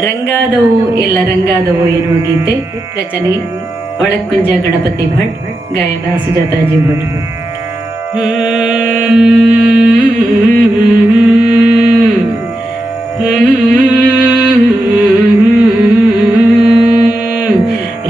ರಂಗಾದವು, ಎಲ್ಲ ರಂಗಾದವು ಎನ್ನುವ ಗೀತೆ, ರಚನೆ, ಒಳಕುಂಜ ಗಣಪತಿ ಭಟ್ ಗಾಯನ ಸುಜಾತಾಜಿ ಭಟ್.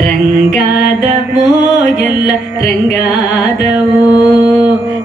ರಂಗಾದವೋ, ಎಲ್ಲ ರಂಗಾದವೋ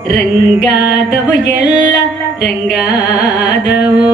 ರಂಗಾದವೋ, ಎಲ್ಲ ರಂಗಾದವೋ.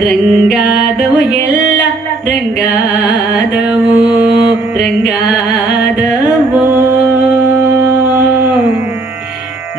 ರಂಗಾದವೋ ಎಲ್ಲ ರಂಗಾದವು ರಂಗಾದವು.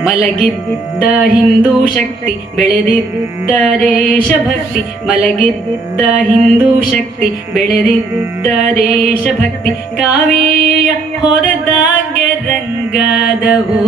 ಮಲಗಿದ್ದ ಹಿಂದೂ ಶಕ್ತಿ, ಬೆಳೆದಿದ್ದ ದೇಶಭಕ್ತಿ, ಮಲಗಿದ್ದ ಹಿಂದೂ ಶಕ್ತಿ, ಬೆಳೆದಿದ್ದ ದೇಶಭಕ್ತಿ. ಕಾವಿಯ ಹೊರದಾಗೆ ರಂಗಾದವು,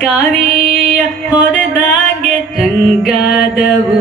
ಕಾವಿಯ ಹೊರದಾಗೆ ರಂಗಾದವು.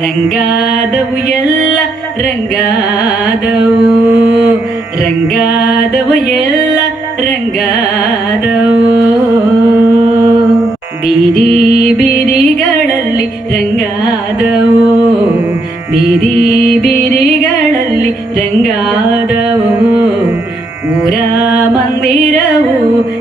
ರಂಗಾದವು ಎಲ್ಲ ರಂಗಾದವು ರಂಗಾದವು ಎಲ್ಲ ರಂಗಾದವು ಬೀದಿ ಬೀದಿಗಳಲ್ಲಿ ರಂಗಾದವು ಬೀದಿ ಬೀದಿಗಳಲ್ಲಿ ರಂಗಾದವು ಊರ ಮಂದಿರವು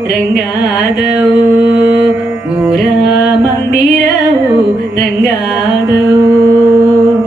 ರಂಗಾದವು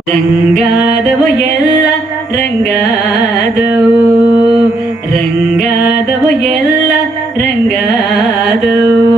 ರಂಗಾದವು ಎಲ್ಲ ರಂಗಾದವು ರಂಗಾದವು ಎಲ್ಲ ರಂಗಾದವು.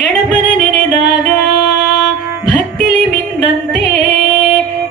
ಗಣಪನ ನೆನೆದಾಗ ಭಕ್ತಿಲಿ ಮಿಂದಂತೆ,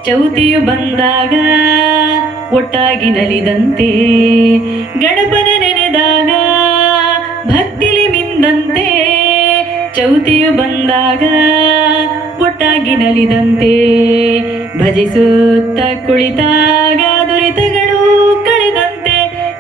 ಚೌತಿಯು ಬಂದಾಗ ಒಟ್ಟಾಗಿ ನಲಿದಂತೆ. ಗಣಪನ ನೆನೆದಾಗ ಭಕ್ತಿಲಿ ಮಿಂದಂತೆ, ಚೌತಿಯು ಬಂದಾಗ ಒಟ್ಟಾಗಿ ನಲಿದಂತೆ ಭಜಿಸುತ್ತ ಕುಳಿತಾಗ ದುರಿತಗಳು ಕಳೆದಂತೆ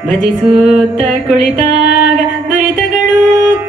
ಭಜಿಸುತ್ತ ಕುಳಿತಾಗ ದುರಿತಗಳು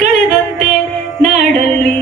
ಕಳೆದಂತೆ ನಾಡಲ್ಲಿ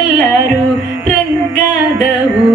ಎಲ್ಲರೂ ರಂಗಾದವು,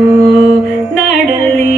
ನಾಡಲ್ಲಿ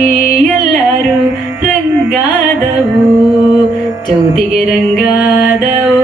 ಎಲ್ಲರೂ ರಂಗಾದವು. ಚೌತಿಗೆ ರಂಗಾದವು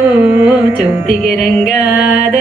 ಚೌತಿಗೆ ರಂಗಾದವು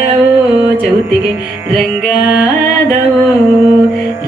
ಚೌತಿಗೆ ರಂಗಾದವು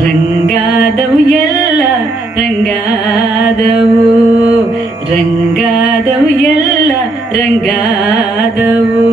ರಂಗಾದವು ಎಲ್ಲ ರಂಗಾದವು ರಂಗಾದವು ಎಲ್ಲ ರಂಗಾದವು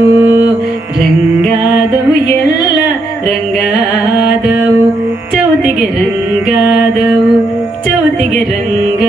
ರಂಗಾದವು ಎಲ್ಲ ರಂಗಾದವು ಚೌತಿಗೆ ರಂಗಾದವು ಚೌತಿಗೆ ರಂಗ